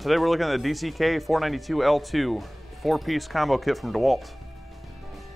Today we're looking at the DCK 492L2 four-piece combo kit from DeWalt.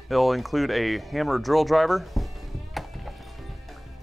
It'll include a hammer drill driver,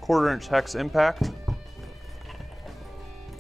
quarter inch hex impact,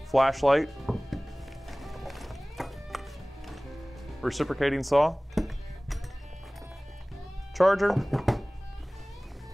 flashlight, reciprocating saw, charger,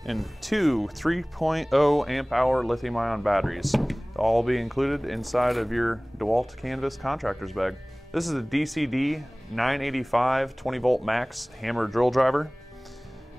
and two 3.0 amp hour lithium ion batteries. All be included inside of your DeWalt Canvas contractor's bag. This is a DCD 985 20 volt max hammer drill driver.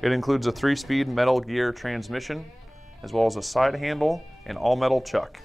It includes a three speed metal gear transmission, as well as a side handle and all metal chuck.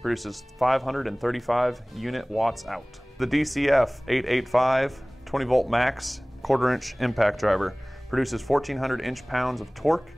Produces 535 unit watts out. The DCF 885 20 volt max quarter inch impact driver produces 1400 inch pounds of torque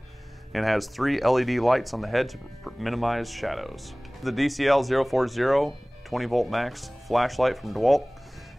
and has three LED lights on the head to minimize shadows. The DCL 040 20 volt max flashlight from DeWalt.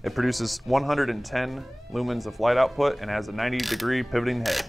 It produces 110 lumens of light output and has a 90 degree pivoting head.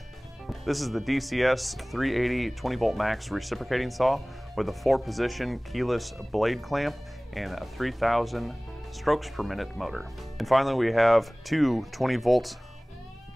This is the DCS 380 20 volt max reciprocating saw with a four position keyless blade clamp and a 3000 strokes per minute motor. And finally we have two 20 volt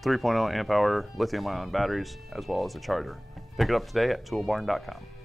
3.0 amp hour lithium ion batteries as well as a charger. Pick it up today at toolbarn.com.